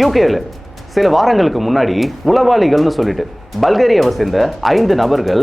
யூகேல சில வாரங்களுக்கு முன்னாடி உளவாளிகள்னு சொல்லிட்டு பல்கேரியாவை சேர்ந்த ஐந்து நபர்கள்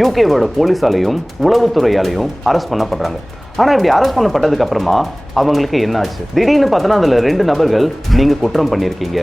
யூகேவோட போலீஸாலையும் உளவுத்துறையாலையும் அரெஸ்ட் பண்ணப்படுறாங்க. ஆனால் இப்படி அரெஸ்ட் பண்ணப்பட்டதுக்கு அப்புறமா அவங்களுக்கு என்னாச்சு? திடீர்னு பார்த்தோன்னா அதில் ரெண்டு நபர்கள் நீங்கள் குற்றம் பண்ணியிருக்கீங்க.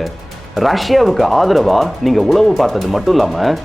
ரஷ்யாவுக்கு ஆதரவாக நீங்கள் உளவு பார்த்தது மட்டும் இல்லாமல்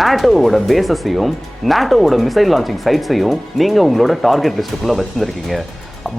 நாட்டோவோட பேசஸையும் நாட்டோவோட மிசைல் லான்ச்சிங் சைட்ஸையும் நீங்கள் உங்களோட டார்கெட் லிஸ்ட்டுக்குள்ளே வச்சுருந்துருக்கீங்க.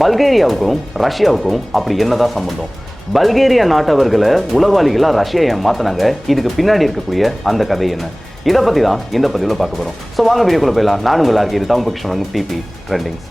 பல்கேரியாவுக்கும் ரஷ்யாவுக்கும் அப்படி என்னதான் சம்பந்தம்? பல்கேரியா நாட்டவர்களை உளவாளிகளாக ரஷ்யா ஏன் மாற்றினாங்க இதுக்கு பின்னாடி இருக்கக்கூடிய அந்த கதை என்ன? இதை பற்றி தான் இந்த பதிவில் பார்க்க போகிறோம் ஸோ வாங்க வீடியோக்குள்ளே போயிடலாம். நான் உங்கள் இது தமிழ் பக்ஷன் டிபி ட்ரெண்டிங்ஸ்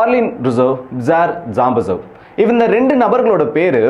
ஆர்லின் ரிசர்வ் ஜார் ஜாம்பசவ். இந்த ரெண்டு நபர்களோட பேர்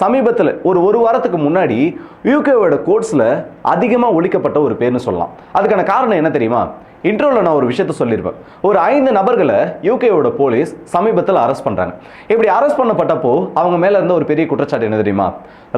சமீபத்தில் ஒரு ஒரு வாரத்துக்கு முன்னாடி யூகேவோட கோட்ஸில் அதிகமாக ஒழிக்கப்பட்ட ஒரு பேர்னு சொல்லலாம். அதுக்கான காரணம் என்ன தெரியுமா? இன்ட்ரோவில் நான் ஒரு விஷயத்த சொல்லியிருப்பேன் ஒரு ஐந்து நபர்களை யூகேவோட போலீஸ் சமீபத்தில் அரெஸ்ட் பண்ணுறாங்க இப்படி அரெஸ்ட் பண்ணப்பட்டப்போ அவங்க மேலே இருந்த ஒரு பெரிய குற்றச்சாட்டு என்ன தெரியுமா?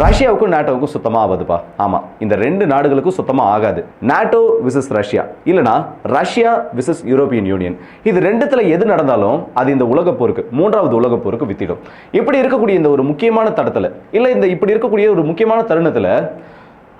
ரஷ்யாவுக்கும் நாட்டோவுக்கும் சுத்தமாக ஆகாதுப்பா. ஆமாம் இந்த ரெண்டு நாடுகளுக்கும் சுத்தமாக ஆகாது. நாட்டோ விசஸ் ரஷ்யா இல்லைனா ரஷ்யா விசஸ் யூரோப்பியன் யூனியன் இது ரெண்டுத்தில் எது நடந்தாலும் அது இந்த உலகப் போருக்கு மூன்றாவது உலகப் போருக்கு வித்திடும். இப்படி இருக்கக்கூடிய இந்த ஒரு முக்கியமான தடத்தில் இல்லை இந்த இப்படி இருக்கக்கூடிய ஒரு முக்கியமான தருணத்தில்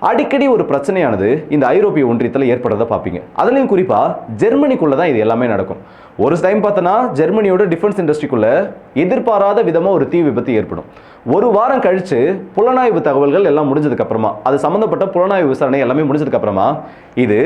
அடிக்கடி ஒரு பிரச்சனையானது இந்த ஐரோப்பிய ஒன்றியத்தில் ஏற்படுறதை பார்ப்பீங்க. அதுலேயும் குறிப்பாக ஜெர்மனிக்குள்ளே தான் இது எல்லாமே நடக்கும். ஒரு டைம் பார்த்தோன்னா ஜெர்மனியோட டிஃபென்ஸ் இண்டஸ்ட்ரிக்குள்ளே எதிர்பாராத விதமாக ஒரு தீ விபத்து ஏற்படும். ஒரு வாரம் கழித்து புலனாய்வு தகவல்கள் எல்லாம் முடிஞ்சதுக்கப்புறமா அது சம்மந்தப்பட்ட புலனாய்வு விசாரணை எல்லாமே முடிஞ்சதுக்கு அப்புறமா இது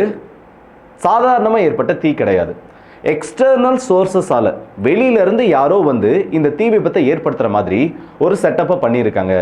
சாதாரணமாக ஏற்பட்ட தீ கிடையாது. எக்ஸ்டர்னல் சோர்சஸால் வெளியிலேருந்து யாரோ வந்து இந்த தீ விபத்தை ஏற்படுத்துகிற மாதிரி ஒரு செட்டப்பை பண்ணியிருக்காங்க.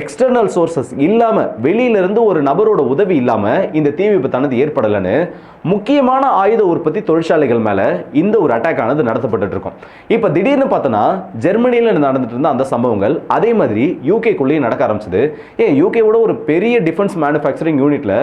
எக்ஸ்டர்னல் சோர்சஸ் இல்லாமல் வெளியிலேருந்து ஒரு நபரோட உதவி இல்லாமல் இந்த தீ விபத்தானது ஏற்படலைன்னு முக்கியமான ஆயுத உற்பத்தி தொழிற்சாலைகள் மேலே இந்த ஒரு அட்டாக் ஆனது நடத்தப்பட்டு இருக்கும் இப்போ திடீர்னு பார்த்தோன்னா ஜெர்மனியில் நடந்துட்டு இருந்த அந்த சம்பவங்கள் அதே மாதிரி யூகேக்குள்ளேயும் நடக்க ஆரம்பிச்சது. ஏன் யூகேவோட ஒரு பெரிய டிஃபென்ஸ் மேனுஃபேக்சரிங் யூனிட்டில்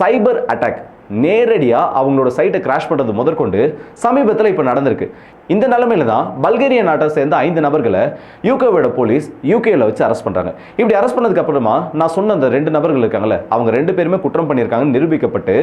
சைபர் அட்டாக் நேரடியாக அவங்களோட சைட்டை கிராஷ் பண்ணுறது முதற்கொண்டு சமீபத்தில் இப்போ நடந்திருக்கு. இந்த நிலமையில தான் பல்கேரியா நாட்டை சேர்ந்த ஐந்து நபர்களை யூகேவோட போலீஸ் யூகேயில் வச்சு அரெஸ்ட் பண்ணுறாங்க இப்படி அரெஸ்ட் பண்ணதுக்கு அப்புறமா நான் சொன்ன அந்த ரெண்டு நபர்கள் இருக்காங்கல்ல அவங்க ரெண்டு பேருமே குற்றம் பண்ணியிருக்காங்கன்னு நிரூபிக்கப்பட்டு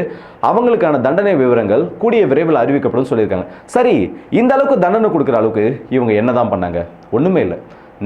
அவங்களுக்கான தண்டனை விவரங்கள் கூடிய விரைவில் அறிவிக்கப்படும் சொல்லியிருக்காங்க. சரி இந்த அளவுக்கு தண்டனை கொடுக்குற அளவுக்கு இவங்க என்னதான் பண்ணாங்க? ஒன்றுமே இல்லை.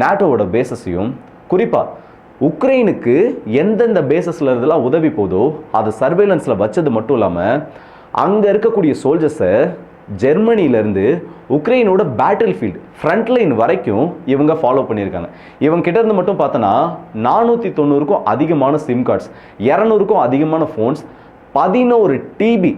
நாட்டோவோட பேசஸையும் குறிப்பாக உக்ரைனுக்கு எந்தெந்த பேசஸ்ல இருந்தெல்லாம் உதவி போதோ அதை சர்வேலன்ஸில் வச்சது மட்டும் இல்லாமல் அங்கே இருக்கக்கூடிய சோல்ஜர்ஸை ஜெர்மனியிலேருந்து உக்ரைனோட பேட்டில் ஃபீல்டு ஃப்ரண்ட் லைன் வரைக்கும் இவங்க ஃபாலோ பண்ணியிருக்காங்க. இவங்க கிட்டேருந்து மட்டும் பார்த்தோன்னா நானூற்றி தொண்ணூறுக்கும் அதிகமான சிம் கார்ட்ஸ் இரநூறுக்கும் அதிகமான ஃபோன்ஸ் பதினோரு டிபி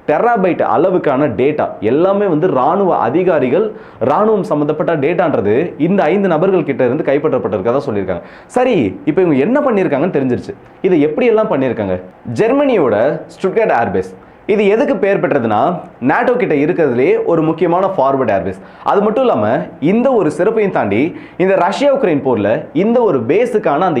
டெராபைட் அளவுக்கான டேட்டா எல்லாமே வந்து ராணுவ அதிகாரிகள் ராணுவம் சம்மந்தப்பட்ட டேட்டான்றது இந்த ஐந்து நபர்கள் கிட்ட இருந்து கைப்பற்றப்பட்டிருக்கதா சொல்லியிருக்காங்க. சரி இப்போ இவங்க என்ன பண்ணியிருக்காங்கன்னு தெரிஞ்சிருச்சு. இதை எப்படியெல்லாம் பண்ணியிருக்காங்க? ஜெர்மனியோட ஸ்டுட்கட் ஏர்பேஸ் இது எதுக்கு பேர் பெற்றதுன்னா நேட்டோ கிட்ட இருக்கிறதுலே ஒரு முக்கியமான ஃபார்வர்ட் ஏர்பேஸ் அது மட்டும் இல்லாமல் இந்த ஒரு சிறப்பையும் தாண்டி இந்த ரஷ்யா உக்ரைன் போரில் இந்த ஒரு பேஸுக்கான அந்த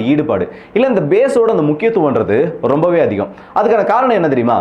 ஈடுபாடு இல்லை இந்த பேஸோட அந்த முக்கியத்துவன்றது ரொம்பவே அதிகம். அதுக்கான காரணம் என்ன தெரியுமா?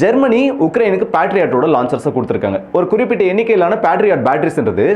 ஜெர்மனி உக்ரைனுக்கு பேட்ரியாட்டோட லான்ச்சர்ஸை கொடுத்துருக்காங்க. ஒரு குறிப்பிட்ட எண்ணிக்கையிலான பேட்ரியாட் பேட்டரிஸ்ன்றது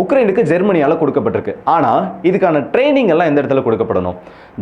உக்ரைனுக்கு ஜெர்மனியால் கொடுக்கப்பட்டிருக்கு. ஆனால் இதுக்கான ட்ரைனிங் எல்லாம் எந்த இடத்துல கொடுக்கப்படணும்?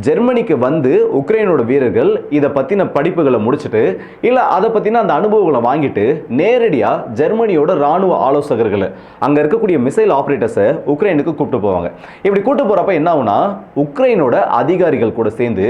ஜெர்மனிக்கு வந்து உக்ரைனோட வீரர்கள் இதை பற்றின படிப்புகளை முடிச்சுட்டு இல்லை அதை பற்றின அந்த அனுபவங்களை வாங்கிட்டு நேரடி நேரடியாக ஜெர்மனியோட ராணுவ ஆலோசகர்களை. அங்கே இருக்கக்கூடிய மிசைல் ஆப்ரேட்டர்ஸை உக்ரைனுக்கு கூப்பிட்டு போவாங்க. இப்படி கூப்பிட்டு போகிறப்ப என்ன ஆகுனா உக்ரைனோட அதிகாரிகள் கூட சேர்ந்து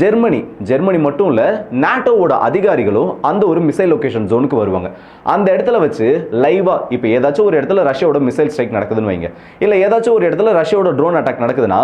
ஜெர்மனி ஜெர்மனி மட்டும் இல்லை நாட்டோவோட அதிகாரிகளும் அந்த ஒரு மிசைல் லொகேஷன் ஜோனுக்கு வருவாங்க. அந்த இடத்துல வச்சு லைவாக இப்போ ஏதாச்சும் ஒரு இடத்துல ரஷ்யாவோட மிசைல் ஸ்ட்ரைக் நடக்குதுன்னு வைங்க. இல்லை ஏதாச்சும் ஒரு இடத்துல ரஷ்யாவோட ட்ரோன் அட்டாக் நடக்குதுன்னா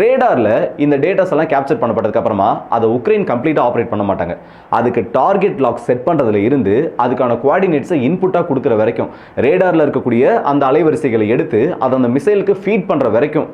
ரேடாரில் இந்த டேட்டாஸ் எல்லாம் கேப்சர் பண்ணப்பட்டதுக்கு அப்புறமா அதை உக்ரைன் கம்ப்ளீட்டாக ஆப்ரேட் பண்ண மாட்டாங்க. அதுக்கு டார்கெட் லாக் செட் பண்ணுறதுல இருந்து அதுக்கான குவாடினேட்ஸை இன்புட்டாக கொடுக்குற வரைக்கும் ரேடாரில் இருக்கக்கூடிய அந்த அலைவரிசைகளை எடுத்து அதை அந்த மிசைலுக்கு ஃபீட் பண்ணுற வரைக்கும்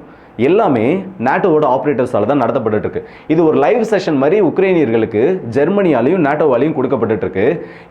எல்லாமே நாட்டோவோட ஆப்ரேட்டர்ஸால் தான் நடத்தப்பட்டு இருக்கு. இது ஒரு லைவ் செஷன் மாதிரி உக்ரைனியர்களுக்கு ஜெர்மனியாலையும் நாட்டோவாலையும் கொடுக்கப்பட்டு இருக்கு.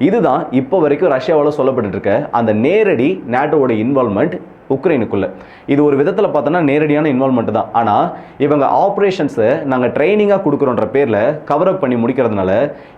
இதுதான் இப்போ வரைக்கும் ரஷ்யாவால் சொல்லப்பட்டு இருக்க அந்த நேரடி நாட்டோவோட இன்வால்மெண்ட் உக்ரைனுக்குள்ள. இது ஒரு விதத்தில் பார்த்தோன்னா நேரடியான இன்வால்மெண்ட் தான். ஆனால் இவங்க ஆப்ரேஷன்ஸை நாங்கள் ட்ரைனிங்காக கொடுக்குறோன்ற பேரில் கவர் அப் பண்ணி முடிக்கிறதுனால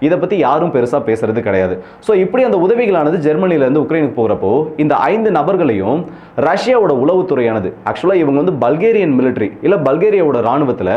இதை பற்றி யாரும் பெருசாக பேசுறது கிடையாது. ஸோ இப்படி அந்த உதவிகளானது ஜெர்மனிலேருந்து உக்ரைனுக்கு போகிறப்போ இந்த ஐந்து நபர்களையும் ரஷ்யாவோட உளவுத்துறையானது ஆக்சுவலாக இவங்க வந்து பல்கேரியன் மிலிட்ரி இல்லை பல்கேரியாவோட ராணுவத்தில்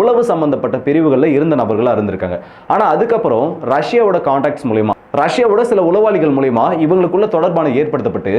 உளவு சம்பந்தப்பட்ட பிரிவுகளில் இருந்த நபர்களாக இருந்திருக்காங்க. ஆனால் அதுக்கப்புறம் ரஷ்யாவோட கான்டாக்ட்ஸ் மூலிமா ரஷ்யாவோட சில உளவாளிகள் மூலியமா இவங்களுக்குள்ள தொடர்பான ஏற்படுத்தப்பட்டு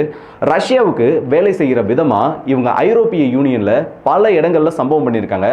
ரஷ்யாவுக்கு வேலை செய்ய செய்கிற விதமா இவங்க ஐரோப்பிய யூனியனில் பல இடங்கள்ல சம்பவம் பண்ணியிருக்காங்க.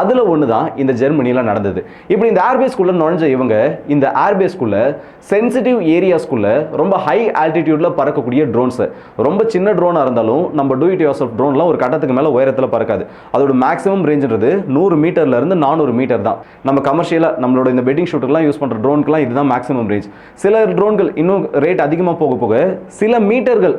அதுல ஒன்று தான் இந்த ஜெர்மனியில் நடந்தது. இப்படி இந்த ஏர்பேஸ்குள்ளே நுழைஞ்ச இவங்க இந்த ஏர்பேஸ்குள்ளே சென்சிட்டிவ் ஏரியாஸ்குள்ளே ரொம்ப ஹை ஆல்டிடியூட்டில் பறக்கக்கூடிய ட்ரோன்ஸு ரொம்ப சின்ன ட்ரோனாக இருந்தாலும் நம்ம டூ இட் யோசப் ட்ரோன்லாம் ஒரு கட்டத்துக்கு மேல உயரத்தில் பறக்காது. அதோட மேக்ஸிமம் ரேஞ்சுன்றது நூறு மீட்டர்ல இருந்து நானூறு மீட்டர் தான். நம்ம கமர்ஷியலாக நம்மளோட இந்த வெட்டிங் ஷூட்டுக்கெல்லாம் யூஸ் பண்ணுற ட்ரோனுக்குலாம் இதுதான் மேக்ஸிமம் ரேஞ்ச் சில ட்ரோன்கள் இன்னும் ரேட் அதிகமாக போக போக சில மீட்டர்கள்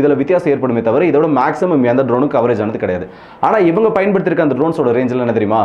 இதில் வித்தியாசம் ஏற்படுமே தவிர இதோட மேக்ஸிமம் எந்த ட்ரோனும் கவரேஜ் ஆனது கிடையாது. ஆனால் இவங்க பயன்படுத்தியிருக்க அந்த ட்ரோன்ஸோட ரேஞ்சில் என்ன தெரியுமா?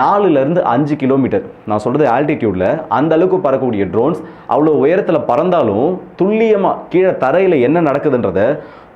நாலுல இருந்து அஞ்சு கிலோமீட்டர் நான் சொல்றது ஆல்டிடியூடில் அந்த அளவுக்கு பறக்கக்கூடிய ட்ரோன்ஸ் அவ்வளோ உயரத்தில் பறந்தாலும் துல்லியமாக கீழே தரையில் என்ன நடக்குதுன்றத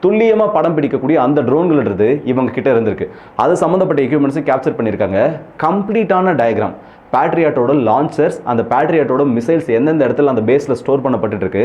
துல்லியமாக படம் பிடிக்கக்கூடிய அந்த ட்ரோன்கள்ன்றது இவங்க கிட்ட இருந்திருக்கு. அது சம்மந்தப்பட்ட எக்யூப்மெண்ட்ஸும் கேப்சர் பண்ணியிருக்காங்க. கம்ப்ளீட்டான டயக்ராம் பேட்ரியாட்டோட லான்ச்சர்ஸ் அந்த பேட்ரியாட்டோட மிசைல்ஸ் எந்தெந்த இடத்துல அந்த பேஸில் ஸ்டோர் பண்ணப்பட்டு இருக்கு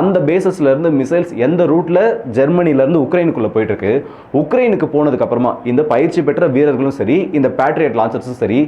அந்த பேசஸ்லேருந்து மிசைல்ஸ் எந்த ரூட்டில் ஜெர்மனில இருந்து போயிட்டுருக்கு. உக்ரைனுக்கு போனதுக்கப்புறமா இந்த பயிற்சி பெற்ற வீரர்களும் சரி இந்த பேட்ரியாட் லான்ச்சர்ஸும் சரி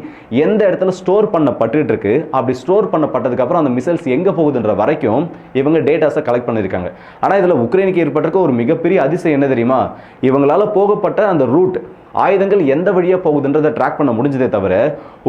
எந்த இடத்துல ஸ்டோர் பண்ணப்பட்டு இருக்கு அப்படி ஸ்டோர் பண்ணப்பட்டதுக்கப்புறம் அந்த மிசைல்ஸ் எங்கே போகுதுன்ற வரைக்கும் இவங்க டேட்டாஸை கலெக்ட் பண்ணியிருக்காங்க. ஆனால் இதில் உக்ரைனுக்கு ஏற்பட்டிருக்க ஒரு மிகப்பெரிய அதிசயம் என்ன தெரியுமா? இவங்களால் போகப்பட்ட அந்த ரூட் ஆயுதங்கள் எந்த வழியாக போகுதுன்றதை ட்ராக் பண்ண முடிஞ்சதே தவிர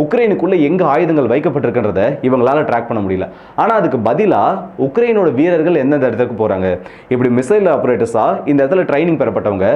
உக்ரைனுக்குள்ளே எங்கே ஆயுதங்கள் வைக்கப்பட்டிருக்கின்றத இவங்களால ட்ராக் பண்ண முடியல. ஆனால் அதுக்கு பதிலாக உக்ரைனோட வீரர்கள் எந்தெந்த இடத்துக்கு போகிறாங்க இப்படி மிசைல் ஆப்ரேட்டர்ஸாக இந்த இடத்துல ட்ரைனிங் பெறப்பட்டவங்க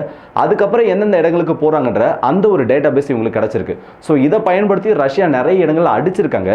அதுக்கப்புறம் எந்தெந்த இடங்களுக்கு போகிறாங்கன்ற அந்த ஒரு டேட்டா பேஸ் இவங்களுக்கு கிடச்சிருக்கு. ஸோ இதை பயன்படுத்தி ரஷ்யா நிறைய இடங்கள் அடிச்சிருக்காங்க.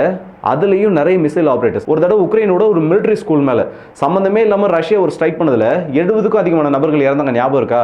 அதுலேயும் நிறைய மிசைல் ஆப்ரேட்டர்ஸ் ஒரு தடவை உக்ரைனோட ஒரு மிலிட்டரி ஸ்கூல் மேலே சம்மந்தமே இல்லாமல் ரஷ்யா ஒரு ஸ்ட்ரைக் பண்ணதில் எழுபதுக்கும் அதிகமான நபர்கள் இறந்தாங்க. ஞாபகம் இருக்கா?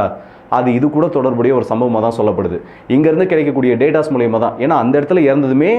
அது இது கூட தொடர்புடைய ஒரு சம்பவமாக தான் சொல்லப்படுது. இங்கேருந்து கிடைக்கக்கூடிய டேட்டாஸ் மூலியமாக தான். ஏன்னா அந்த இடத்துல இறந்ததுமே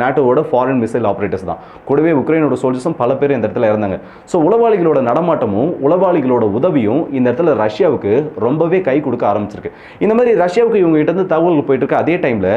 நாட்டோட ஃபாரின் மிசைல் ஆப்ரேட்டர்ஸ் தான். கூடவே உக்ரைனோட சோல்ஜர்ஸும் பல பேர் இந்த இடத்துல இறந்தாங்க. ஸோ உளவாளிகளோட நடமாட்டமும் உளவாளிகளோட உதவியும் இந்த இடத்துல ரஷ்யாவுக்கு ரொம்பவே கை கொடுக்க ஆரம்பிச்சிருக்கு. இந்த மாதிரி ரஷ்யாவுக்கு இவங்க கிட்ட இருந்து தகவல்கள் போயிட்டு இருக்க. அதே டைமில்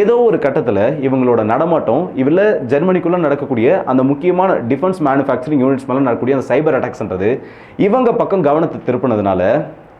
ஏதோ ஒரு கட்டத்தில் இவங்களோட நடமாட்டம் இதில் ஜெர்மனிக்குள்ளே நடக்கக்கூடிய அந்த முக்கியமான டிஃபென்ஸ் மேனுஃபேக்சரிங் யூனிட்ஸ் மேலே நடக்கக்கூடிய அந்த சைபர் அட்டாக்ஸ்ன்றது இவங்க பக்கம் கவனத்தை திருப்பினதுனால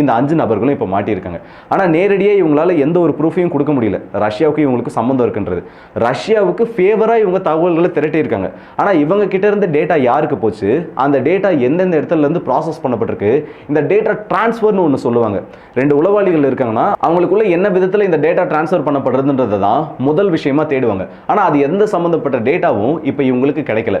இந்த அஞ்சு நபர்களும் இப்போ மாட்டியிருக்காங்க. ஆனால் நேரடியாக இவங்களால எந்த ஒரு ப்ரூஃபையும் கொடுக்க முடியல. ரஷ்யாவுக்கு இவங்களுக்கு சம்மந்தம் இருக்குன்றது. ரஷ்யாவுக்கு ஃபேவராக இவங்க தகவல்களை திரட்டியிருக்காங்க. ஆனால் இவங்க கிட்ட இருந்த டேட்டா யாருக்கு போச்சு? அந்த டேட்டா எந்தெந்த இடத்துலேருந்து ப்ராசஸ் பண்ணப்பட்டிருக்கு? இந்த டேட்டா டிரான்ஸ்ஃபர்னு ஒன்று சொல்லுவாங்க. ரெண்டு உளவாளிகள் இருக்காங்கன்னா அவங்களுக்குள்ள என்ன விதத்தில் இந்த டேட்டா டிரான்ஸ்ஃபர் பண்ணப்படுறதுன்றது தான் முதல் விஷயமா தேடுவாங்க. ஆனால் அது எந்த சம்மந்தப்பட்ட டேட்டாவும் இப்போ இவங்களுக்கு கிடைக்கல.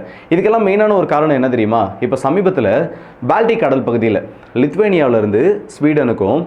இதுக்கெல்லாம் மெயினான ஒரு காரணம் என்ன தெரியுமா? இப்போ சமீபத்தில் பால்டிக் கடல் பகுதியில் லித்வேனியாவிலேருந்து ஸ்வீடனுக்கும்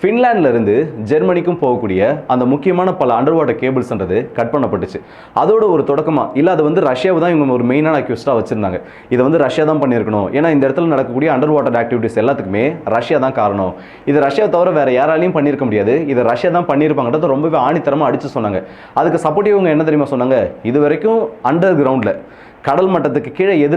ஃபின்லாண்ட்லேருந்து ஜெர்மனிக்கும் போகக்கூடிய அந்த முக்கியமான பல அண்டர் வாட்டர் கேபிள்ஸ்ன்றது கட் பண்ணப்பட்டுச்சு. அதோட ஒரு தொடக்கமாக இல்லை அது வந்து ரஷ்யாவை தான் இவங்க ஒரு மெயினான அக்யூஸ்டாக வச்சுருந்தாங்க. இதை வந்து ரஷ்யா தான் பண்ணியிருக்கணும். ஏன்னா இந்த இடத்துல நடக்கக்கூடிய அண்டர் வாட்டர் ஆக்டிவிட்டிஸ் எல்லாத்துக்குமே ரஷ்யா தான் காரணம். இது ரஷ்யா தவிர வேறு யாராலையும் பண்ணியிருக்க முடியாது. இதை ரஷ்யா தான் பண்ணியிருப்பாங்கன்றது ரொம்பவே ஆணித்தரமாக அடித்து சொன்னாங்க. அதுக்கு சப்போர்ட்டிவ் இவங்க என்ன தெரியுமா சொன்னாங்க? இது வரைக்கும் அண்டர் கிரவுண்டில் கடல் மட்டத்துக்கு கீழே எது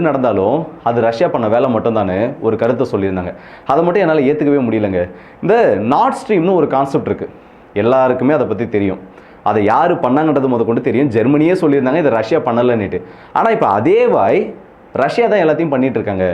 நடந்தாலும் அது ரஷ்யா பண்ண வேலை மட்டும்தானே ஒரு கருத்தை சொல்லியிருந்தாங்க. அதை மட்டும் என்னால் ஏற்றுக்கவே முடியலங்க. இந்த நார்த் ஸ்ட்ரீம்னு ஒரு கான்செப்ட் இருக்குது எல்லாருக்குமே அதை பற்றி தெரியும். அதை யார் பண்ணாங்கன்றது முத கொண்டு தெரியும். ஜெர்மனியே சொல்லியிருந்தாங்க இதை ரஷ்யா பண்ணலைன்னுட்டு. ஆனால் இப்போ அதே வாய் ரஷ்யா தான் எல்லாத்தையும் பண்ணிட்டு இருக்காங்க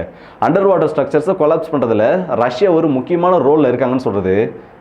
அண்டர் வாட்டர் ஸ்ட்ரக்சர்ஸை கொலாப்ஸ் பண்ணுறதுல ரஷ்யா ஒரு முக்கியமான ரோலில் இருக்காங்கன்னு சொல்கிறது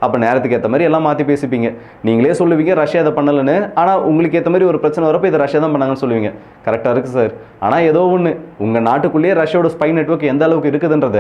அப்போ நேரத்துக்கு ஏற்ற மாதிரி எல்லாம் மாற்றி பேசிப்பீங்க. நீங்களே சொல்லுவீங்க ரஷ்யா இதை பண்ணலன்னு. ஆனால் உங்களுக்கு ஏற்ற மாதிரி ஒரு பிரச்சனை வரப்போ இதை ரஷ்யா தான் பண்ணாங்கன்னு சொல்லுவீங்க. கரெக்டாக இருக்குது சார் ஆனால் ஏதோ ஒன்று உங்கள் நாட்டுக்குள்ளேயே ரஷ்யாவோட ஸ்பை நெட்வொர்க் எந்த அளவுக்கு இருக்குதுன்றத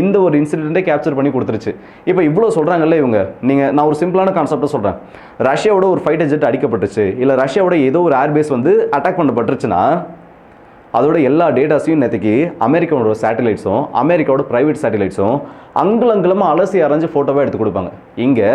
இந்த ஒரு இன்சிடென்ட்டே கேப்சர் பண்ணி கொடுத்துருச்சு. இப்போ இவ்வளோ சொல்கிறாங்கல்ல இவங்க. நீங்கள் நான் ஒரு சிம்பிளான கான்செப்டை சொல்கிறேன் ரஷ்யாவோட ஒரு ஃபைட்டர் ஜெட் அடிக்கப்பட்டுச்சு. இல்லை ரஷ்யாவோட ஏதோ ஒரு ஏர்பேஸ் வந்து அட்டாக் பண்ணப்பட்டுருச்சுன்னா அதோட எல்லா டேட்டாஸையும் நேற்றுக்கு அமெரிக்காவோட சேட்டலைட்ஸும் அமெரிக்காவோட ப்ரைவேட் சேட்டலைட்ஸும் அங்குலங்குலமாக அலசி அரைஞ்சு ஃபோட்டோவாக எடுத்து கொடுப்பாங்க. இங்கே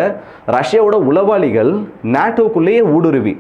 ரஷ்யாவோட உளவாளிகள் நாட்டோக்குள்ளேயே ஊடுருவி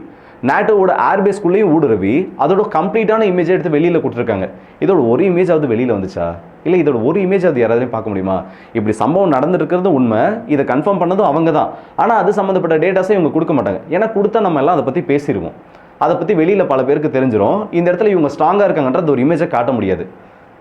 நாட்டோவோட ஏர்பேஸ்க்குள்ளேயும் ஊடுருவி அதோட கம்ப்ளீட்டான இமேஜை எடுத்து வெளியில் கொடுத்துருக்காங்க. இதோட ஒரு இமேஜாவது வெளியில் வந்துச்சா? இல்லை இதோட ஒரு இமேஜ் அது யாராலையும் பார்க்க முடியுமா? இப்படி சம்பவம் நடந்திருக்கிறது உண்மை. இதை கன்ஃபார்ம் பண்ணதும் அவங்க தான். ஆனால் அது சம்மந்தப்பட்ட டேட்டாஸை இவங்க கொடுக்க மாட்டாங்க. ஏன்னா கொடுத்தா நம்ம எல்லாம் அதை பற்றி பேசிடுவோம் அதை பற்றி வெளியில் பல பேருக்கு தெரிஞ்சிடும் இந்த இடத்துல இவங்க ஸ்ட்ராங்காக இருக்காங்கன்றது ஒரு இமேஜை காட்ட முடியாது.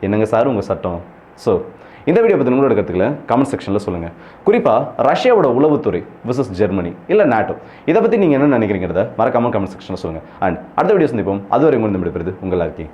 என்னங்க சார் உங்கள் சட்டம்? ஸோ இந்த வீடியோ பற்றி உங்களோட கருத்துக்களை கமெண்ட் செக்ஷனில் சொல்லுங்கள் குறிப்பாக ரஷ்யாவோட உளவுத்துறை விசஸ் ஜெர்மனி இல்லை நாட்டோ இதை பற்றி நீங்கள் என்ன நினைக்கிறீங்கிறத மறக்காமல் கமெண்ட் செக்ஷனில் சொல்லுங்கள் அண்ட் அடுத்த வீடியோ சந்திப்போம். அதுவரை உங்களுக்கு விடுபடுறது உங்கள் இருக்கேன்